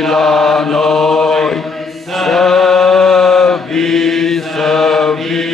la noi, să vii, să vii.